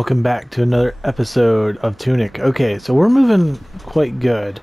welcome back to another episode of Tunic. Okay, so we're moving quite good.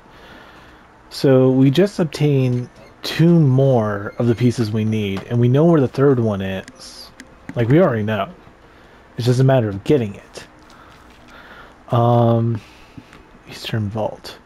So we just obtained two more of the pieces we need, and we know where the third one is. Like, we already know. It's just a matter of getting it. Um, Eastern Vault.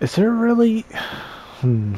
Is there really... Hmm.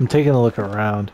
I'm taking a look around.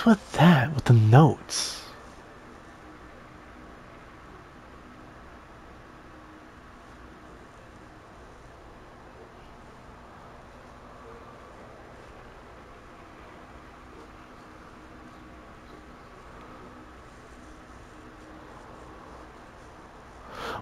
What's with that? With the notes?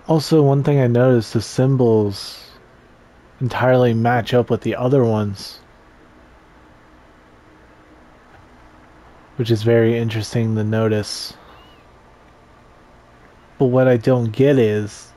Also, one thing I noticed, the symbols entirely match up with the other ones. Which is very interesting to notice. But what I don't get is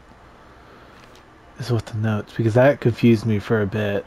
is with the notes because that confused me for a bit.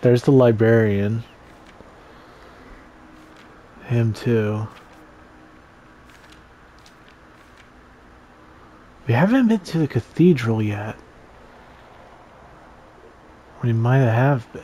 There's the librarian. Him too. We haven't been to the cathedral yet. We might have been.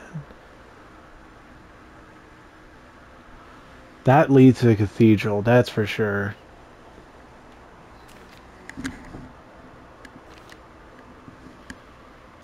That leads to the cathedral, that's for sure.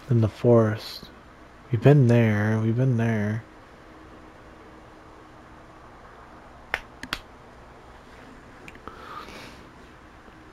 In the forest. We've been there, we've been there.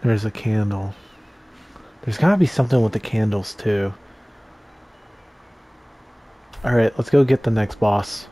There's a candle. There's gotta be something with the candles too. Alright, let's go get the next boss.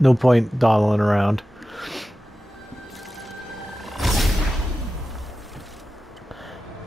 No point dawdling around.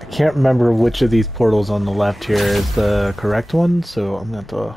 I can't remember which of these portals on the left here is the correct one, so I'm going to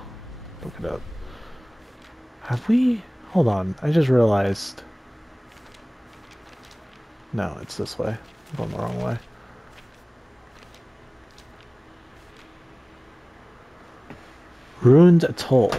look it up. Have we... Hold on, I just realized... No, it's this way. I'm going the wrong way. Ruined Atoll.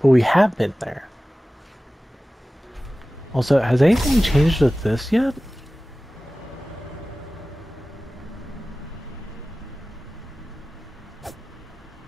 But we have been there. Also, has anything changed with this yet?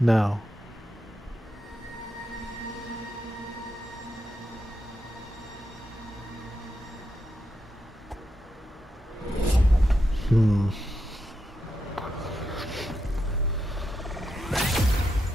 No. Hmm.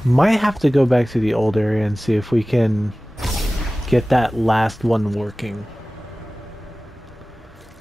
Might have to go back to the old area and see if we can get that last one working.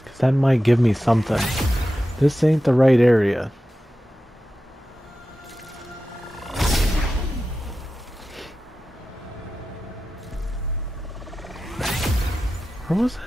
Because that might give me something. This ain't the right area. Where was it?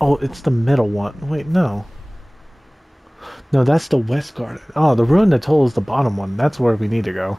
Oh, it's the middle one. Wait, no. No, that's the west garden. Oh, the ruined atoll is the bottom one. That's where we need to go.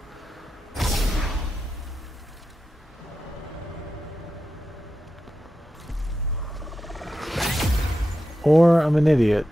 Or I'm an idiot.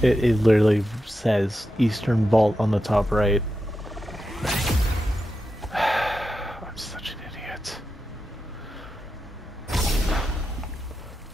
It, it literally says Eastern Vault on the top right.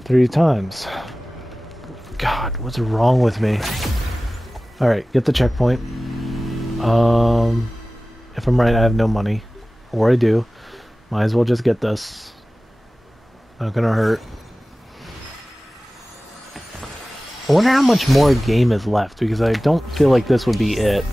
Three times. God, what's wrong with me? Alright, get the checkpoint. Um, if I'm right, I have no money. Or I do. Might as well just get this. Not gonna hurt. I wonder how much more game is left, because I don't feel like this would be it.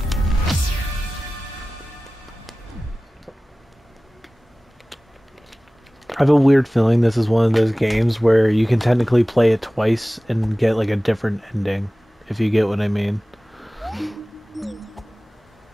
I have a weird feeling this is one of those games where you can technically play it twice and get like a different ending, if you get what I mean.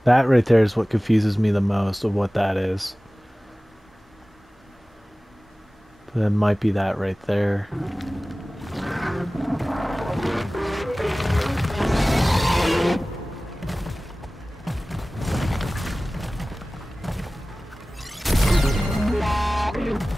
That right there is what confuses me the most of what that is. That might be that right there.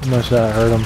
Much that hurt him.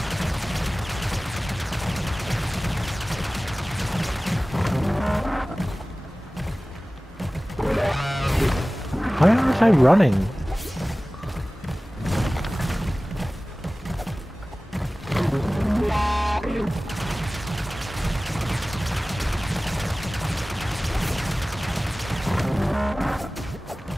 Why aren't I running?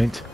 You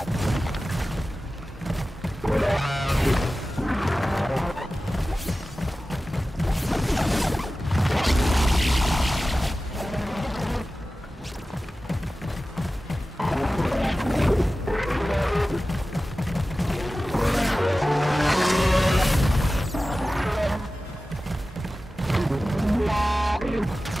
at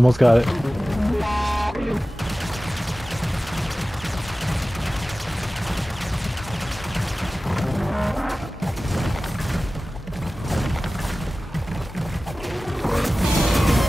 Almost got it.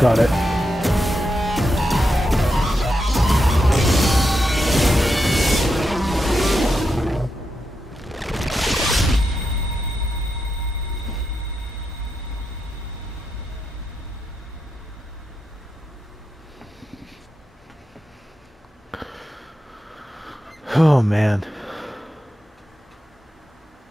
Got it.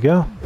We go.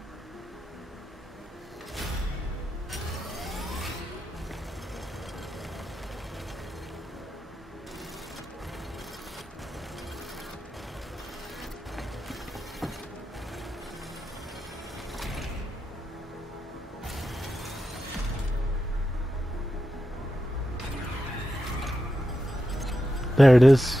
There it is.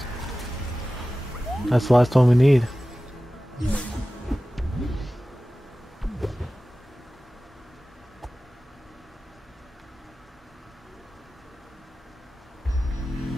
That's the last one we need.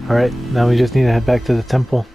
Alright, now we just need to head back to the temple.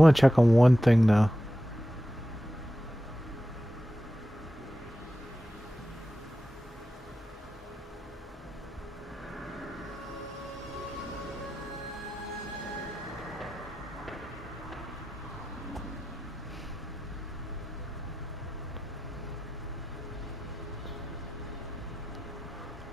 Want to check on one thing now.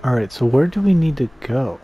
Alright, so where do we need to go?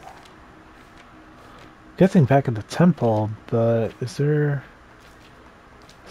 guessing back at the temple, but is there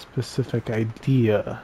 specific idea?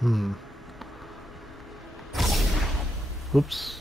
Hmm. Oops.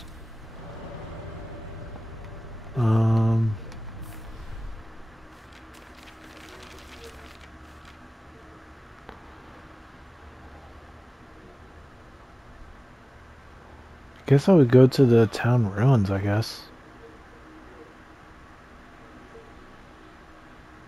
Guess I would go to the town ruins, I guess.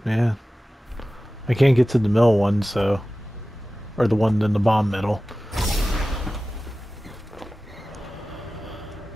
Yeah. I can't get to the mill one, so... Or the one in the bomb middle.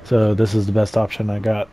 So this is the best option I got.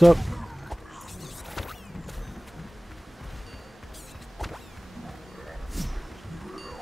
Up?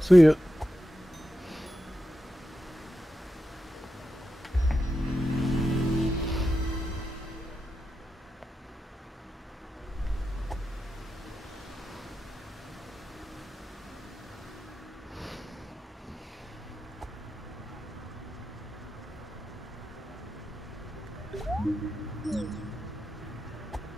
See ya.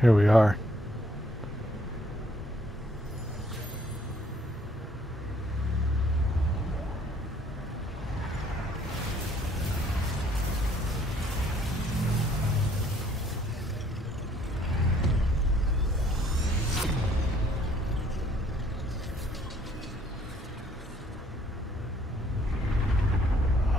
Here we are.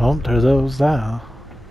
Oh, there goes that.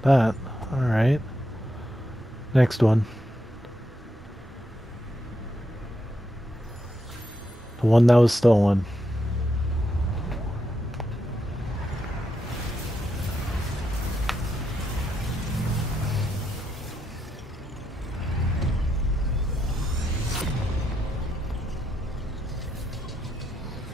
That. Alright. Next one. The one that was stolen.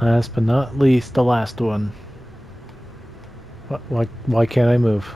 Last but not least, the last one. Why, why can't I move?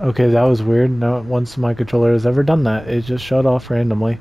Okay, that was weird. No, once my controller has ever done that, it just shut off randomly.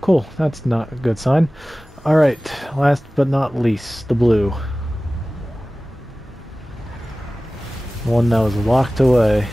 Cool, that's not a good sign. Alright, last but not least, the blue. One that was locked away.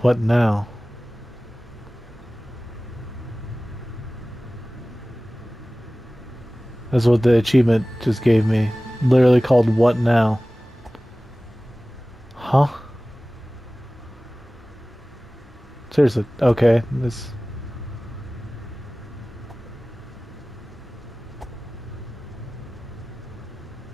What now? That's what the achievement just gave me. Literally called What Now? Huh? Seriously, okay, this...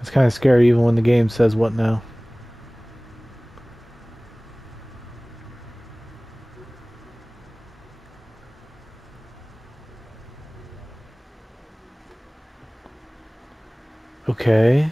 It's kind of scary even when the game says what now. Okay.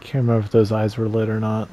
Can't remember if those eyes were lit or not.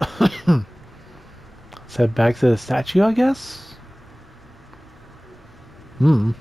Let's head back to the statue, I guess? Hmm.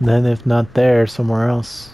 Then if not there, somewhere else.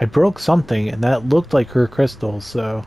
I broke something and that looked like her crystal, so...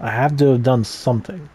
I have to have done something.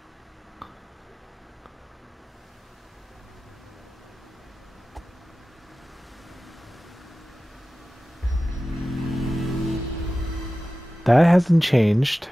That hasn't changed.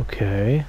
Okay.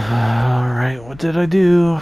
Uh, Alright, what did I do?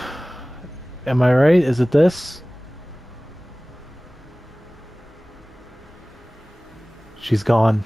Am I right? Is it this? She's gone.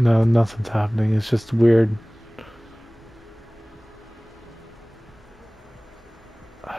No, nothing's happening. It's just weird.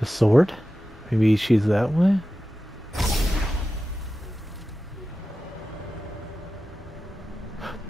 The sword? Maybe she's that way?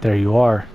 There you are.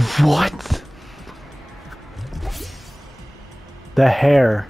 What? The hair.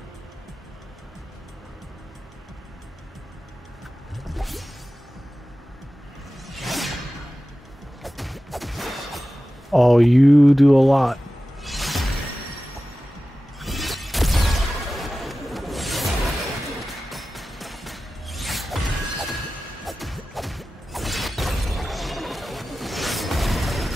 Oh, you do a lot.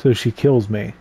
So she kills me.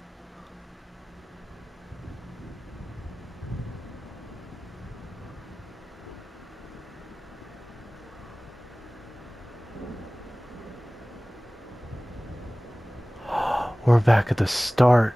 We're back at the start.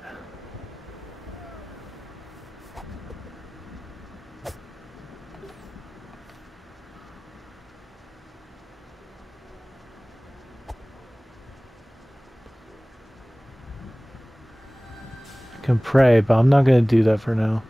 Can pray, but I'm not going to do that for now.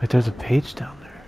Wait, there's a page down there.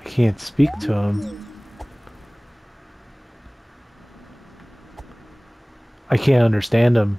I can't speak to him. I can't understand him.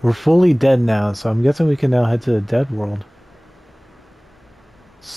We're fully dead now, so I'm guessing we can now head to the dead world.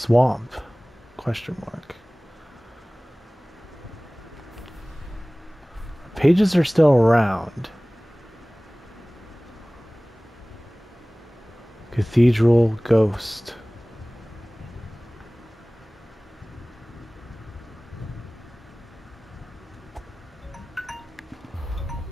Swamp? Question mark. Pages are still around. Cathedral Ghost.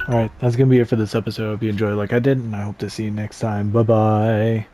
Alright, that's going to be it for this episode. I hope you enjoyed like I did, and I hope to see you next time. Bye-bye.